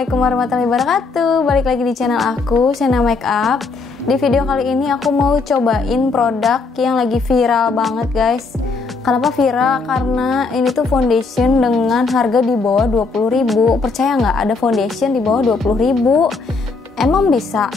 Assalamualaikum warahmatullahi wabarakatuh. Balik lagi di channel aku, Sena Makeup Di video kali ini aku mau cobain produk yang lagi viral banget guys. Kenapa viral? Karena ini tuh foundation dengan harga di bawah 20.000 Percaya nggak? Ada foundation di bawah 20.000 Emang bisa?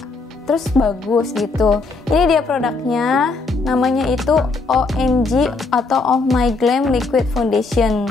Terus bagus gitu. Ini dia produknya. Namanya itu OMG atau Oh My Glam Liquid Foundation.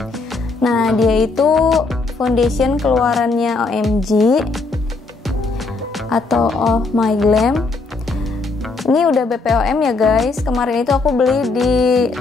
Nah dia itu foundation keluarannya OMG atau Oh My Glam. Ini udah BPOM ya guys. Kemarin itu aku beli di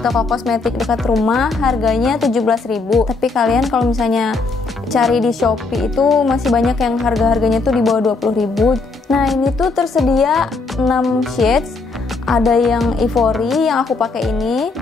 toko kosmetik dekat rumah. Harganya 17.000 tapi kalian kalau misalnya cari di Shopee itu masih banyak yang harga-harganya tuh di bawah 20.000 nah ini tuh tersedia 6 shades. Ada yang ivory yang aku pakai ini.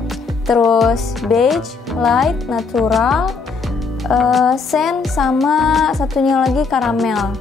Terus beige, light, natural, uh, sen sama satunya lagi karamel.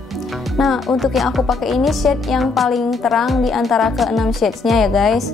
Nah, untuk yang aku pakai ini shade yang paling terang di antara ke 6 shadesnya ya guys.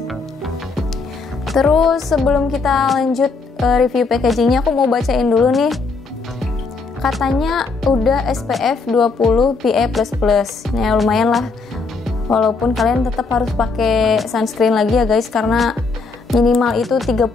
Terus sebelum kita lanjut uh, review packagingnya, aku mau bacain dulu nih. Katanya udah SPF 20 PA++. Nah, lumayan lah. Walaupun kalian tetap harus pakai sunscreen lagi ya guys karena minimal itu 30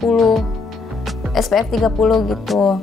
SPF 30 gitu.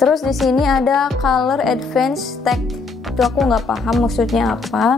Terus di sini ada color advance tag. Itu aku nggak paham maksudnya apa.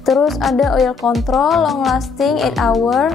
Terus ada oil control long lasting 8 hour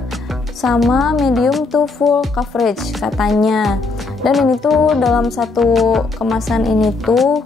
sama medium to full coverage katanya. Dan ini tuh dalam satu kemasan ini tuh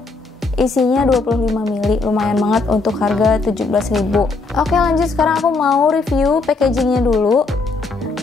isinya 25 ml lumayan banget untuk harga 17.000 oke lanjut sekarang aku mau review packagingnya dulu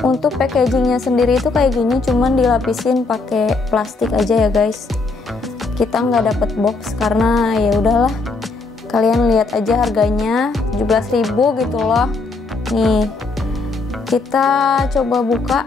untuk packagingnya sendiri itu kayak gini cuman dilapisin pakai plastik aja ya guys kita nggak dapet box karena ya udahlah kalian lihat aja harganya 17.000 gitu loh. Nih kita coba buka.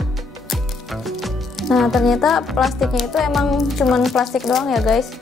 Nah ternyata plastiknya itu emang cuman plastik doang ya guys.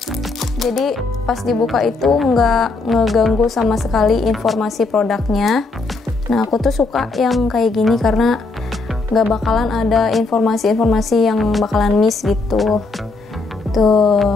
Jadi pas dibuka itu nggak ngeganggu sama sekali informasi produknya. Nah aku tuh suka yang kayak gini karena nggak bakalan ada informasi-informasi yang bakalan miss gitu. Tuh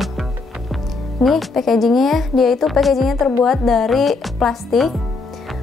nih packagingnya ya. Dia itu packagingnya terbuat dari plastik.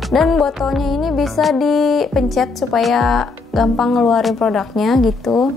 Dan botolnya ini bisa dipencet supaya gampang ngeluarin produknya gitu.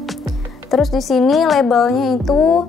Terus di sini labelnya itu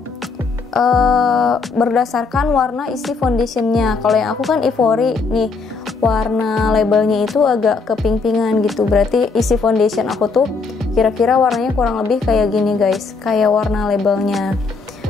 uh, berdasarkan warna isi foundationnya. Kalau yang aku kan ivory nih warna labelnya itu agak keping-pingan gitu. Berarti isi foundation aku tuh kira-kira warnanya kurang lebih kayak gini guys. Kayak warna labelnya.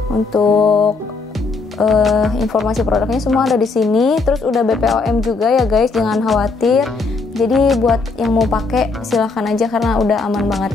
Untuk uh, informasi produknya semua ada di sini. Terus udah BPOM juga ya guys jangan khawatir. Jadi buat yang mau pakai silahkan aja karena udah aman banget.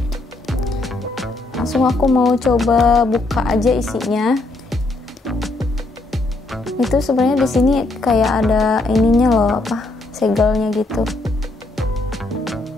Langsung aku mau coba buka aja isinya. Itu sebenarnya di sini kayak ada ininya loh apa segelnya gitu.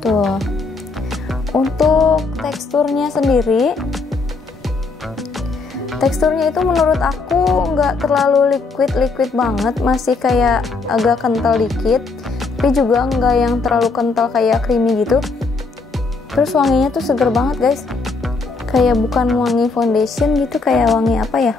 Tuh. Untuk teksturnya sendiri teksturnya itu menurut aku nggak terlalu liquid liquid banget. Masih kayak agak kental dikit. Tapi juga nggak yang terlalu kental kayak creamy gitu. Terus wanginya tuh seger banget guys. Kayak bukan wangi foundation gitu kayak wangi apa ya?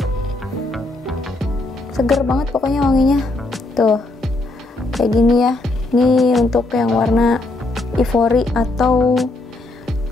Seger banget pokoknya wanginya. Tuh. Kayak gini ya. Ini untuk yang warna ivory atau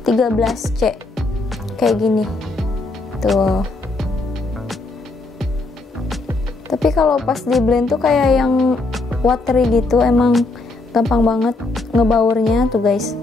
13C kayak gini. Tuh tapi kalau pas di blend tuh kayak yang watery gitu emang gampang banget ngebaurnya tuh guys.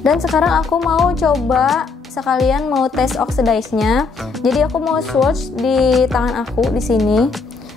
Dan sekarang aku mau coba sekalian mau tes oxidize nya jadi aku mau swatch di tangan aku di sini.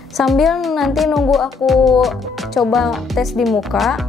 Sambil nanti nunggu aku coba tes di muka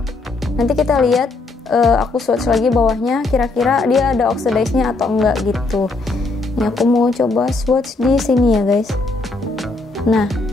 nanti kita lihat uh, aku swatch lagi bawahnya kira-kira dia ada oxidize nya atau enggak gitu. Ini aku mau coba swatch di sini ya guys. Nah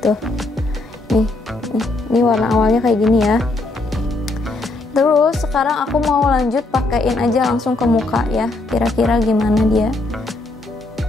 tuh. Nih nih ini warna awalnya kayak gini ya. Terus sekarang aku mau lanjut pakaiin aja langsung ke muka ya. Kira-kira gimana dia?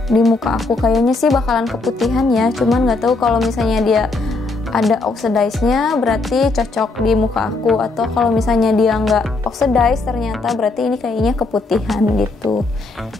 Di muka aku kayaknya sih bakalan keputihan ya. Cuman nggak tahu kalau misalnya dia ada oxidize-nya berarti cocok di muka aku. Atau kalau misalnya dia nggak oxidize ternyata berarti ini kayaknya keputihan gitu.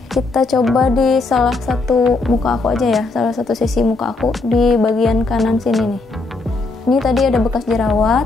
Kita coba di salah satu muka aku aja ya salah satu sisi muka aku di bagian kanan sini nih. Ini tadi ada bekas jerawat.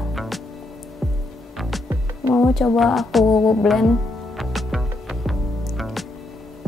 Mau coba aku blend.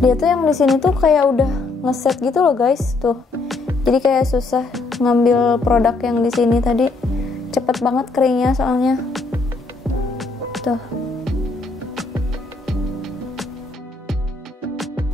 Dia tuh yang di sini tuh kayak udah ngeset gitu loh guys. Tuh. Jadi kayak susah ngambil produk yang di sini tadi cepet banget keringnya soalnya. Tuh.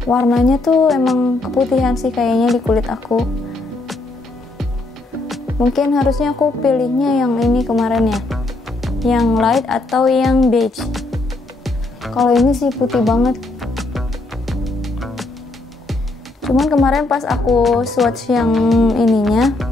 Warnanya tuh emang keputihan sih kayaknya di kulit aku. Mungkin harusnya aku pilihnya yang ini kemarin ya. Yang light atau yang beige. Kalau ini sih putih banget. Cuman kemarin pas aku swatch yang ininya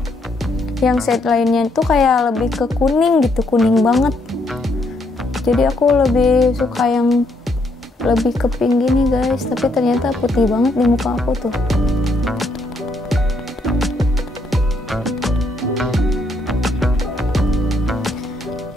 yang set lainnya itu kayak lebih ke kuning gitu kuning banget. Jadi aku lebih suka yang lebih ke pink gini guys. Tapi ternyata putih banget di muka aku tuh.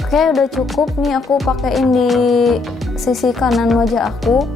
Oke udah cukup nih aku pakein di sisi kanan wajah aku.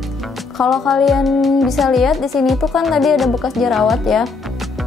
Kalau kalian bisa lihat di sini tuh kan tadi ada bekas jerawat ya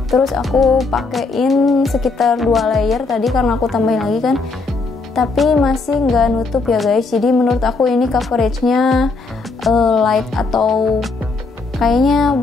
terus aku pakein sekitar dua layer tadi karena aku tambahin lagi kan. Tapi masih nggak nutup ya guys. Jadi menurut aku ini coveragenya uh, light atau kayaknya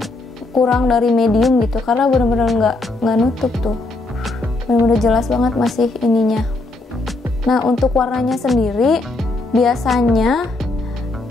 kurang dari medium gitu. Karena bener-bener nggak nggak nutup tuh. Bener-bener jelas banget masih ininya. Nah untuk warnanya sendiri biasanya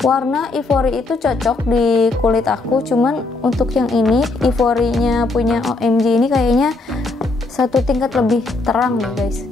warna ivory itu cocok di kulit aku cuman untuk yang ini ivory-nya punya OMG ini kayaknya satu tingkat lebih terang nih guys.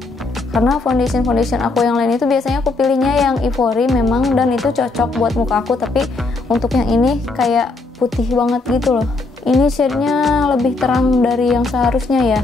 Karena foundation foundation aku yang lain itu biasanya aku pilihnya yang ivory memang dan itu cocok buat muka aku tapi untuk yang ini kayak putih banget gitu loh. Ini shade-nya lebih terang dari yang seharusnya ya.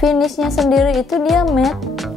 Finishnya sendiri itu dia matte.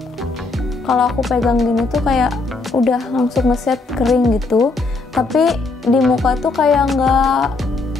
Kalau aku pegang gini tuh kayak udah langsung ngeset kering gitu. Tapi di muka tuh kayak nggak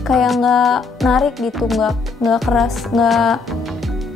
kayak nggak narik gitu nggak nggak keras nggak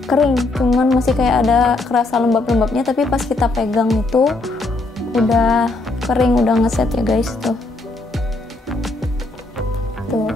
kering. Cuman masih kayak ada kerasa lembab-lembabnya. Tapi pas kita pegang itu udah kering udah ngeset ya guys tuh. Tuh.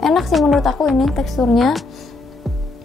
Enak sih menurut aku ini teksturnya.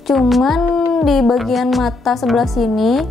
Cuman di bagian mata sebelah sini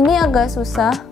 ini agak susah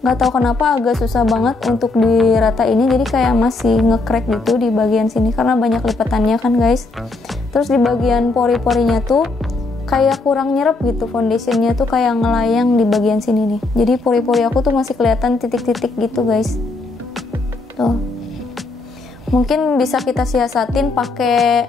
nggak tahu kenapa agak susah banget untuk dirata ini jadi kayak masih ngekrek gitu di bagian sini karena banyak lipatannya kan guys. Terus di bagian pori-porinya tuh kayak kurang nyerap gitu foundationnya tuh kayak ngelayang di bagian sini nih. Jadi pori-pori aku tuh masih kelihatan titik-titik gitu guys. Tuh. Mungkin bisa kita siasatin pakai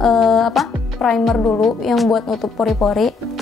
uh, apa primer dulu yang buat nutup pori-pori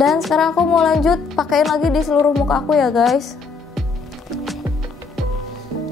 dan sekarang aku mau lanjut pakaiin lagi di seluruh muka aku ya guys.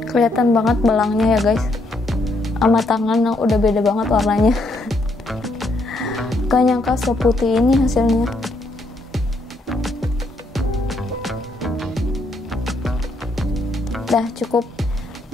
Kelihatan banget belangnya ya guys. Sama tangan yang udah beda banget warnanya. Gak nyangka seputih ini hasilnya. Dah cukup.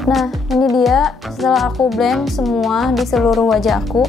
Nah ini dia. Setelah aku blend semua di seluruh wajah aku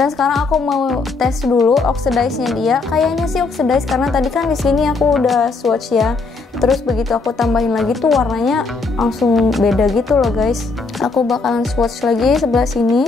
dan sekarang aku mau tes dulu oxidize-nya dia. Kayaknya sih oxidize karena tadi kan di sini aku udah swatch ya. Terus begitu aku tambahin lagi tuh warnanya langsung beda gitu loh guys. Aku bakalan swatch lagi sebelah sini.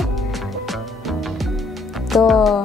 Tuh.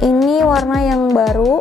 Ini warna yang baru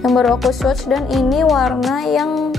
yang baru aku swatch dan ini warna yang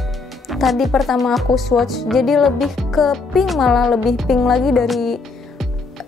tadi pertama aku swatch. Jadi lebih ke pink malah lebih pink lagi dari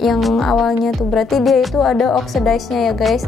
yang awalnya tuh. Berarti dia itu ada oxidize-nya ya guys.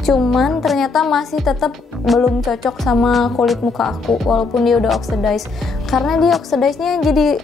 Cuman ternyata masih tetap belum cocok sama kulit muka aku walaupun dia udah oxidize karena dia oxidize-nya jadi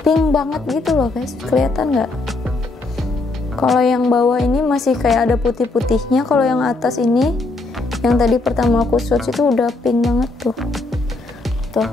pink banget gitu loh guys. Kelihatan nggak? Kalau yang bawah ini masih kayak ada putih-putihnya. Kalau yang atas ini yang tadi pertama aku swatch itu udah pink banget tuh. Tuh.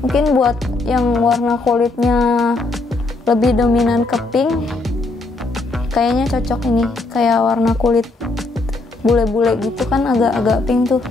Mungkin buat yang warna kulitnya lebih dominan ke pink kayaknya cocok ini. Kayak warna kulit bule-bule gitu kan agak-agak pink tuh.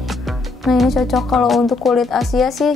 Nah ini cocok kalau untuk kulit Asia sih.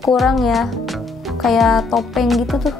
Kurang ya. Kayak topeng gitu tuh.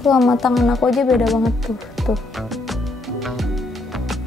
Tuh sama tangan aku aja beda banget tuh tuh.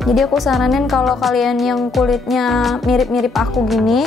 Jadi aku saranin kalau kalian yang kulitnya mirip-mirip aku gini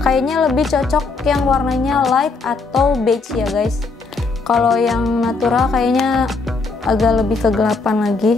kayaknya lebih cocok yang warnanya light atau beige ya guys kalau yang natural kayaknya agak lebih kegelapan lagi.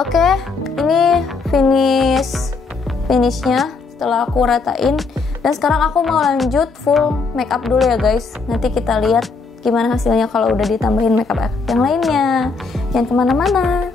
Oke okay, ini finish finishnya setelah aku ratain. Dan sekarang aku mau lanjut full makeup dulu ya guys. Nanti kita lihat gimana hasilnya kalau udah ditambahin makeup yang lainnya. Jangan ke mana-mana.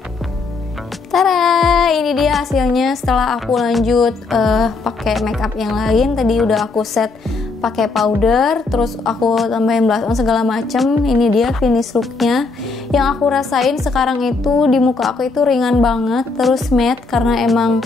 Tara, ini dia hasilnya setelah aku lanjut uh, pakai makeup yang lain. Tadi udah aku set pakai powder, terus aku tambahin blush on segala macem. Ini dia finish looknya. Yang aku rasain sekarang itu di muka aku itu ringan banget, terus matte karena emang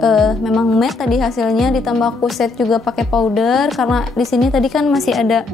uh, memang matte tadi hasilnya. Ditambah aku set juga pakai powder karena di sini tadi kan masih ada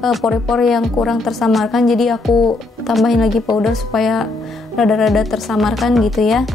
uh, pori-pori yang kurang tersamarkan, jadi aku tambahin lagi powder supaya rada-rada tersamarkan gitu ya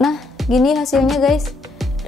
nah gini hasilnya guys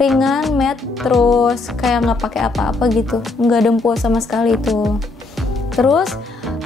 ringan matte terus kayak nggak pakai apa-apa gitu. Nggak dempul sama sekali tuh terus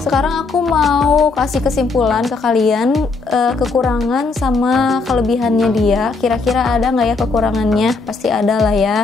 sekarang aku mau kasih kesimpulan ke kalian uh, kekurangan sama kelebihannya dia. Kira-kira ada nggak ya kekurangannya? Pasti ada lah ya.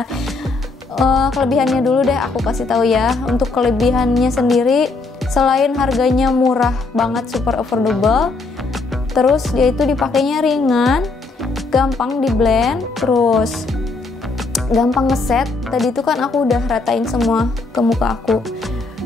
Uh, kelebihannya dulu deh aku kasih tahu ya. Untuk kelebihannya sendiri selain harganya murah banget super affordable terus dia itu dipakainya ringan gampang di blend terus gampang ngeset. Tadi itu kan aku udah ratain semua ke muka aku.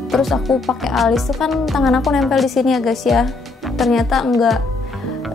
Terus aku pakai alis tuh kan tangan aku nempel di sini ya guys ya. Ternyata enggak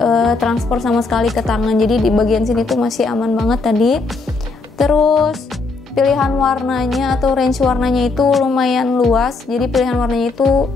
e, transport sama sekali ke tangan. Jadi di bagian sini tuh masih aman banget tadi. Terus pilihan warnanya atau range warnanya itu lumayan luas. Jadi pilihan warnanya itu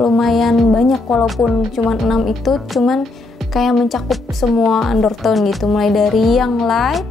lumayan banyak walaupun cuma 6 itu. Cuman kayak mencakup semua undertone gitu. Mulai dari yang light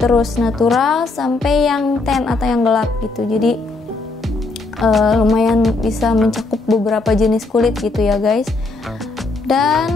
terus natural sampai yang tan atau yang gelap gitu. Jadi uh, lumayan bisa mencakup beberapa jenis kulit gitu ya guys. Dan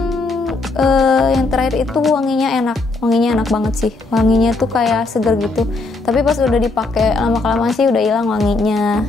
uh, yang terakhir itu wanginya enak. Wanginya enak banget sih. Wanginya tuh kayak seger gitu. Tapi pas udah dipakai lama kelamaan sih udah hilang wanginya.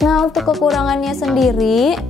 Nah untuk kekurangannya sendiri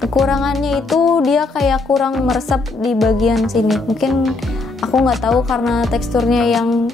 kekurangannya itu dia kayak kurang meresap di bagian sini. Mungkin aku nggak tahu karena teksturnya yang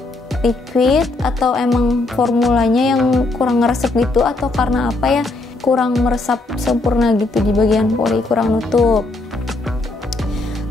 liquid atau emang formulanya yang kurang meresap gitu atau karena apa ya kurang meresap sempurna gitu di bagian pori kurang nutup.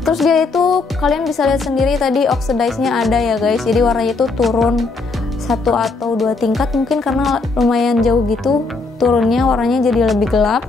Terus dia itu kalian bisa lihat sendiri tadi oxidize nya ada ya guys jadi warnanya itu turun satu atau dua tingkat mungkin karena lumayan jauh gitu turunnya warnanya jadi lebih gelap.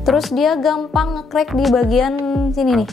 Terus dia gampang ngekrek di bagian sini nih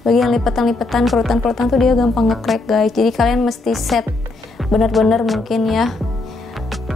bagian lipatan-lipatan kerutan-kerutan tuh dia gampang ngekrek guys. Jadi kalian mesti set benar-benar mungkin ya.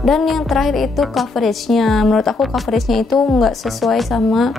Dan yang terakhir itu coveragenya. Menurut aku coveragenya itu nggak sesuai sama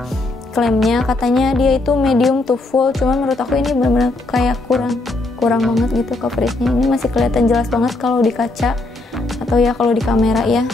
klaimnya. Katanya dia itu medium to full cuman menurut aku ini benar-benar kayak kurang kurang banget gitu coveragenya. Ini masih kelihatan jelas banget kalau di kaca atau ya kalau di kamera ya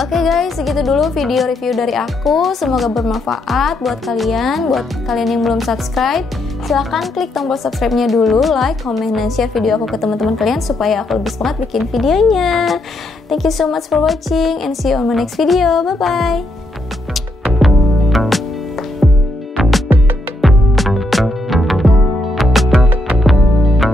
Oke okay guys, segitu dulu video review dari aku. Semoga bermanfaat buat kalian, buat kalian yang belum subscribe. Silahkan klik tombol subscribe-nya dulu, like, comment, dan share video aku ke teman-teman kalian supaya aku lebih semangat bikin videonya. Thank you so much for watching and see you on my next video. Bye-bye.